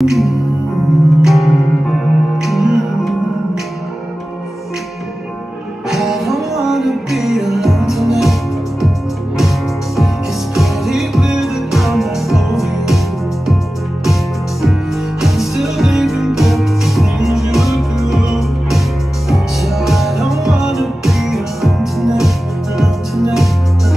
I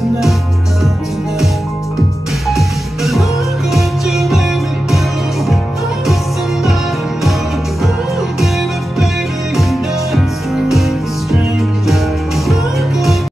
tonight,